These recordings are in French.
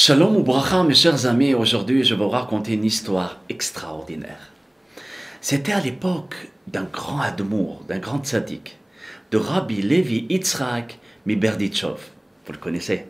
Shalom ou bracha, mes chers amis, aujourd'hui je vais vous raconter une histoire extraordinaire. C'était à l'époque d'un grand admour, d'un grand tzaddik, de Rabbi Levi Yitzhak Miberditchov. Vous le connaissez.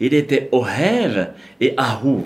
Il était Ohev et Ahouv.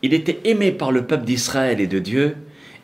Il était aimé par le peuple d'Israël et de Dieu,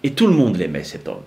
et tout le monde l'aimait cet homme.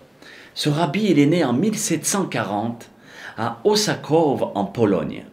Ce rabbi, il est né en 1740 à Osakov en Pologne.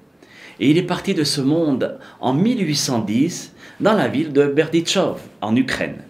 Et il est parti de ce monde en 1810 dans la ville de Berdichov, en Ukraine.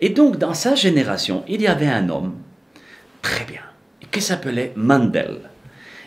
Et donc, dans sa génération, il y avait un homme, très bien, qui s'appelait Mandel.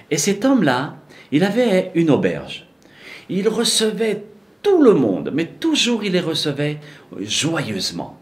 Et cet homme-là, il avait une auberge. Il recevait tout le monde, mais toujours il les recevait joyeusement.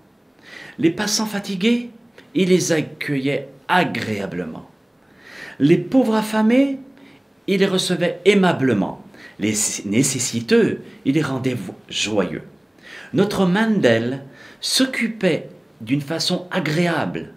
Les passants fatigués, il les accueillait agréablement. Les pauvres affamés, il les recevait aimablement. Les nécessiteux, il les rendait joyeux. Notre Mandel s'occupait d'une façon agréable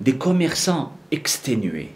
des commerçants exténués.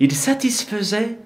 Il satisfaisait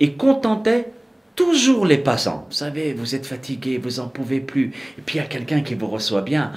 et contentait toujours les passants. Vous savez, vous êtes fatigué, vous n'en pouvez plus, et puis il y a quelqu'un qui vous reçoit bien,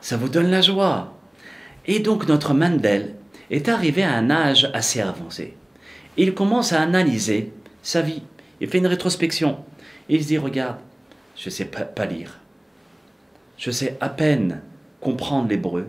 ça vous donne la joie. Et donc notre Mandel est arrivé à un âge assez avancé. Il commence à analyser sa vie. Il fait une rétrospection. Il se dit, regarde, je ne sais pas lire. Je sais à peine comprendre l'hébreu,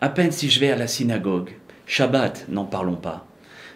à peine si je vais à la synagogue. Shabbat, n'en parlons pas.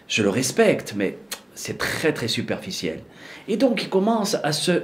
Je le respecte, mais c'est très très superficiel. Et donc il commence à se,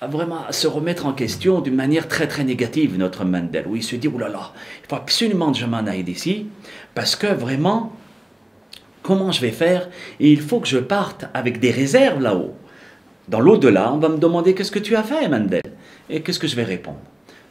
vraiment à se remettre en question d'une manière très très négative, notre Mandel, où il se dit, là, il faut absolument que je m'en aille d'ici, parce que vraiment, comment je vais faire? Il faut que je parte avec des réserves là-haut. Dans l'au-delà, on va me demander qu'est-ce que tu as fait, Mandel? Et qu'est-ce que je vais répondre?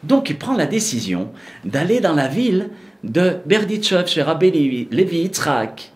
Donc il prend la décision d'aller dans la ville de Berdichev chez Rabbi Levi Yitzhak.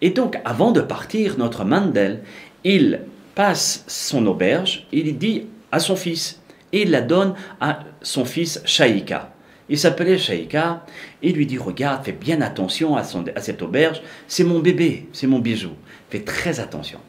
Et donc avant de partir, notre Mandel, il passe son auberge, il dit à son fils, et il la donne à son fils Shaika. Il s'appelait Shaika, il lui dit, regarde, fais bien attention à cette auberge, c'est mon bébé, c'est mon bijou, fais très attention.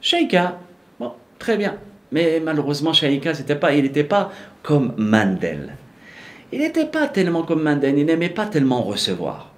Shaika, bon, très bien, mais malheureusement, Shaika, c'était pas, il n'était pas comme Mandel. Il n'était pas tellement comme Mandel, il n'aimait pas tellement recevoir.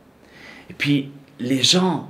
Et puis, les gens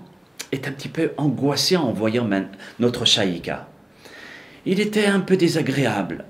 étaient un petit peu angoissés en voyant notre Shaika. Il était un peu désagréable.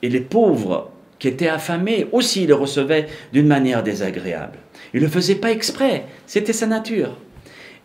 Et les pauvres qui étaient affamés aussi le recevaient d'une manière désagréable. Il ne le faisait pas exprès, c'était sa nature.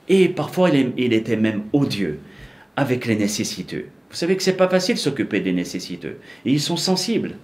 Et parfois, il était même odieux avec les nécessiteux. Vous savez que c'est pas facile de s'occuper des nécessiteux. Et ils sont sensibles.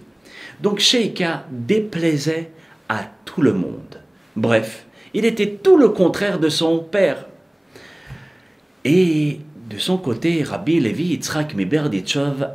Donc Sheikha déplaisait à tout le monde. Bref, il était tout le contraire de son père. Et de son côté, Rabbi Levi Yitzhak Miberditchov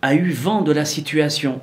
a eu vent de la situation.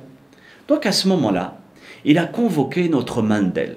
Donc à ce moment-là, il a convoqué notre Mandel.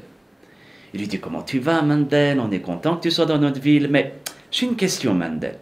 Il lui dit Comment tu vas, Mandel? On est content que tu sois dans notre ville, mais j'ai une question, Mandel.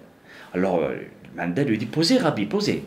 Alors, euh, Mandel lui dit Posez, Rabbi, posez.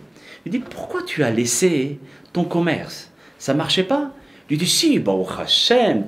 Il dit Pourquoi tu as laissé ton commerce? Ça marchait pas? Il dit Si, Baruch Hashem,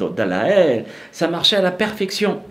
ça marchait à la perfection.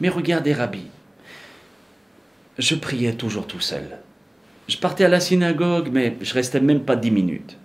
Mais regardez, Rabbi, je priais toujours tout seul. Je partais à la synagogue, mais je restais même pas dix minutes.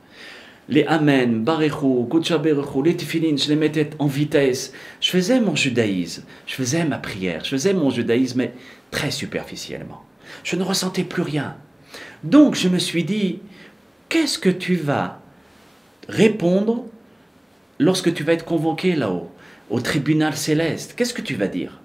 Les Amen, Barechu, Berechu, les Tifilin, je les mettais en vitesse. Je faisais mon judaïsme, je faisais ma prière, je faisais mon judaïsme, mais très superficiellement. Je ne ressentais plus rien. Donc je me suis dit, qu'est-ce que tu vas répondre lorsque tu vas être convoqué là-haut, au tribunal céleste? Qu'est-ce que tu vas dire?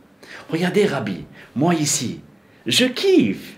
Regardez, Rabbi, moi ici, je kiffe.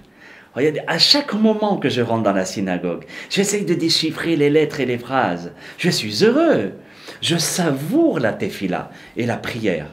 À chaque moment que je rentre dans la synagogue, j'essaye de déchiffrer les lettres et les phrases. Je suis heureux. Je savoure la tefila et la prière.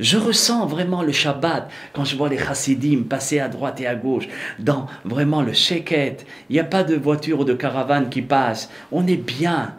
Je ressens vraiment le Shabbat quand je vois les chassidim passer à droite et à gauche dans vraiment le sheket. Il n'y a pas de voiture ou de caravane qui passe. On est bien.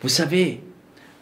Vous savez,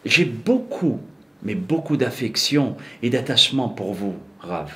j'ai beaucoup, mais beaucoup d'affection et d'attachement pour vous, Rav.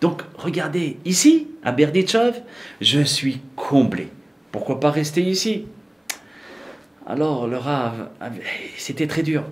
Donc, regardez, ici, à Berdichev, je suis comblé. Pourquoi pas rester ici? Alors, le Rav, c'était très dur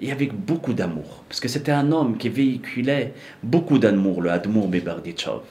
et avec beaucoup d'amour, parce que c'était un homme qui véhiculait beaucoup d'amour, le Admour Bebardichov.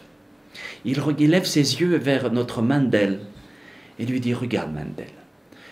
Il relève ses yeux vers notre Mandel et lui dit Regarde, Mandel,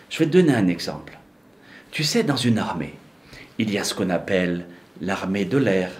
je vais te donner un exemple. Tu sais, dans une armée, il y a ce qu'on appelle l'armée de l'air,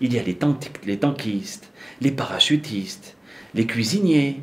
il y a les, les tankistes, les parachutistes, les cuisiniers,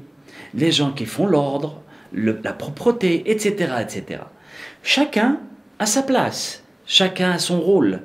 les gens qui font l'ordre, la propreté, etc., etc. Chacun a sa place, chacun a son rôle.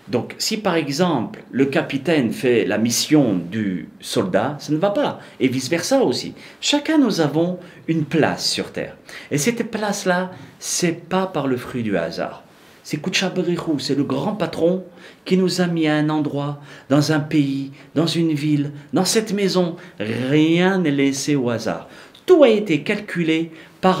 Donc si par exemple le capitaine fait la mission du soldat, ça ne va pas. Et vice-versa aussi. Chacun nous avons une place sur Terre. Et cette place-là, c'est pas par le fruit du hasard. C'est Kuchabrihu, c'est le grand patron qui nous a mis à un endroit, dans un pays, dans une ville, dans cette maison. Rien n'est laissé au hasard. Tout a été calculé par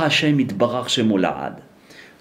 Hachem Itbarach Shemolad.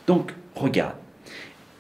Donc, regarde,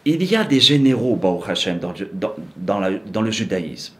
il y a des généraux, Hashem, dans, dans, dans, le judaïsme.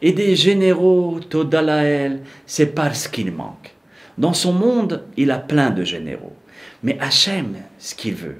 Et des généraux, Todalael, c'est parce qu'il manque. Dans son monde, il a plein de généraux. Mais Hachem, ce qu'il veut,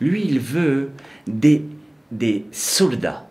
lui, il veut des, des soldats.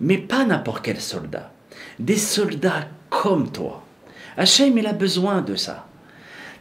Mais pas n'importe quel soldat. Des soldats comme toi. Hachem, il a besoin de ça.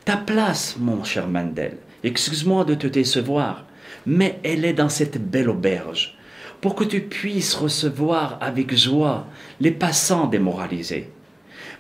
Ta place, mon cher Mandel, excuse-moi de te décevoir, mais elle est dans cette belle auberge, pour que tu puisses recevoir avec joie les passants démoralisés,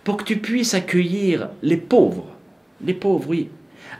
pour que tu puisses accueillir les pauvres, les pauvres, oui,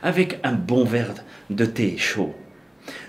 avec un bon verre de thé chaud,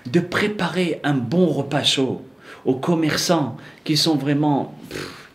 de préparer un bon repas chaud aux commerçants qui sont vraiment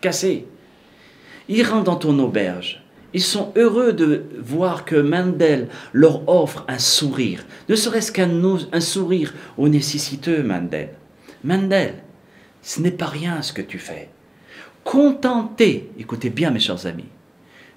cassés. Ils rentrent dans ton auberge. Ils sont heureux de voir que Mandel leur offre un sourire, ne serait-ce qu'un un sourire aux nécessiteux, Mandel. Mandel, ce n'est pas rien ce que tu fais. Contenter, écoutez bien mes chers amis,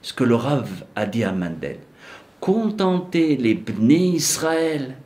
ce que le Rav a dit à Mandel, contenter les Bnei Israël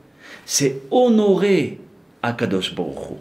c'est honorer Akadosh Baruch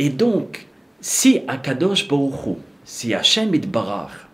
Et donc, si Akadosh Baruch si Hashem Itbarach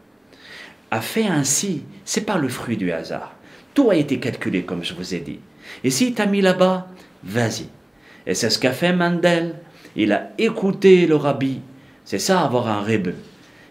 a fait ainsi, c'est pas le fruit du hasard. Tout a été calculé, comme je vous ai dit. Et si t'a mis là-bas, vas-y. Et c'est ce qu'a fait Mandel. Il a écouté le rabbi. C'est ça avoir un rebeu.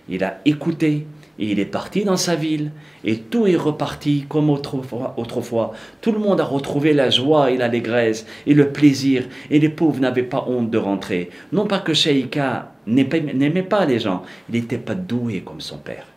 Il a écouté, et il est parti dans sa ville, et tout est reparti comme autrefois. autrefois. Tout le monde a retrouvé la joie et l'allégresse et le plaisir, et les pauvres n'avaient pas honte de rentrer. Non pas que Sheikha n'aimait pas les gens, il n'était pas doué comme son père.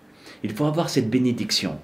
Il faut avoir cette bénédiction,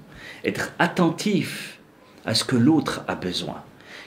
être attentif à ce que l'autre a besoin.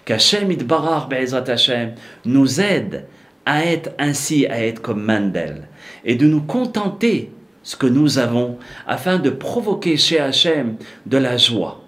Qu'Hachem Idbarar Hashem nous aide à être ainsi, à être comme Mandel, et de nous contenter ce que nous avons afin de provoquer chez Hachem de la joie.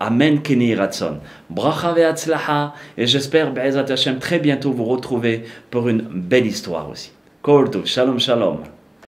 Amen Ratson. Bracha et j'espère Be'ezat Hachem très bientôt vous retrouver pour une belle histoire aussi. Kordu, shalom shalom.